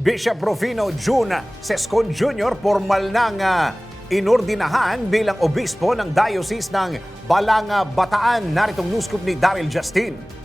Bishop Rufino June Sescon Jr. formal nang ah, inordinahan bilang obispo ng Diocese ng Balanga, Bataan. Naritong news scoop ni Daryl Justin.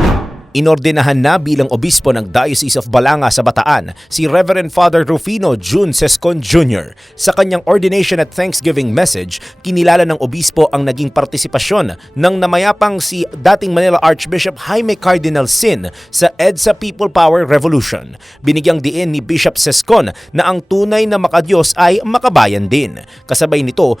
Inordinahan na bilang obispo ng Diocese of Balanga sa Bataan si Reverend Father Rufino June Sescon Jr. Sa kanyang ordination at Thanksgiving message, kinilala ng obispo ang naging partisipasyon ng namayapang si dating Manila Archbishop Jaime Cardinal Sin sa EDSA People Power Revolution. Binigyang diin ni Bishop Sescon na ang tunay na makadiyos ay makabayan din. Kasabay nito,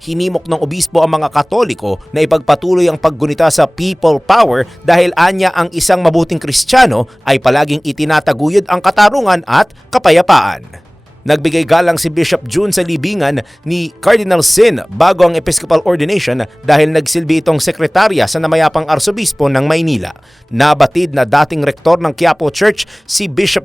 hinimok ng obispo ang mga katoliko na ipagpatuloy ang paggunita sa people power dahil anya ang isang mabuting kristyano ay palaging itinataguyod ang katarungan at kapayapaan. Nagbigay galang si Bishop June sa libingan ni Cardinal Sin bago ang Episcopal ordination dahil nagsilbi itong sekretarya sa namayapang arsobispo ng Maynila. Nabatid na dating rektor ng Quiapo Church si Bishop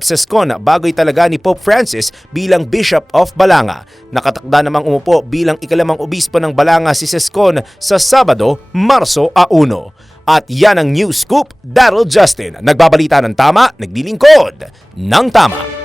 Sescon bagoy talaga ni Pope Francis bilang Bishop of Balanga. Nakatakda namang umupo bilang ikalamang obispo ng Balanga si Sescon sa Sabado, Marso a 1. At yan ang news scoop, Daryl Justin. Nagbabalita ng tama, naglilingkod ng tama.